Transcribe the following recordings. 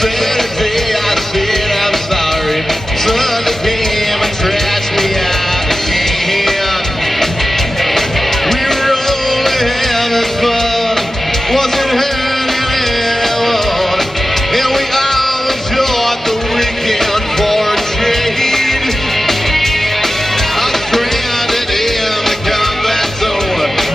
Saturday I said I'm sorry. Sunday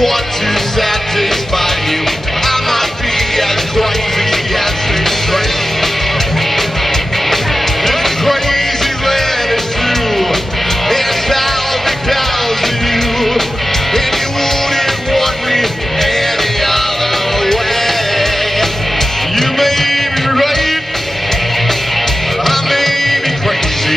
one too sad to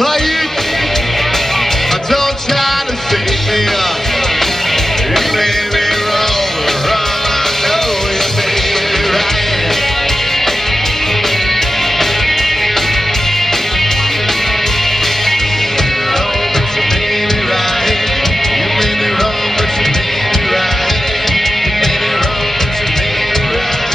light.